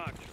marked.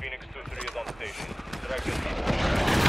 Phoenix 2-3 is on station. Directed east.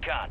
Providing recon.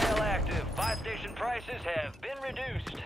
Sale active. Buy station prices have been reduced.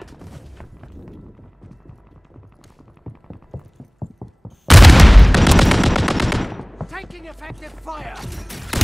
Taking effective fire.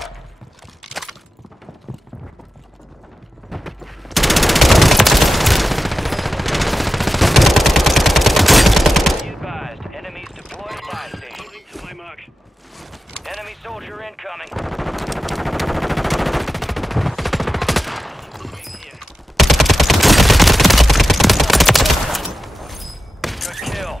Good kill.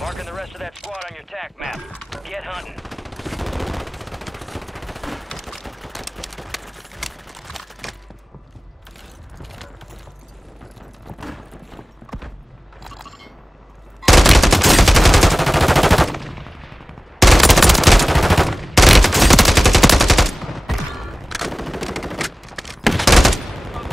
Marking the rest of that squad on your tac map. Get hunting.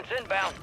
Reinforcements inbound.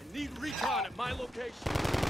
I Need recon at my location.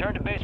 Return to base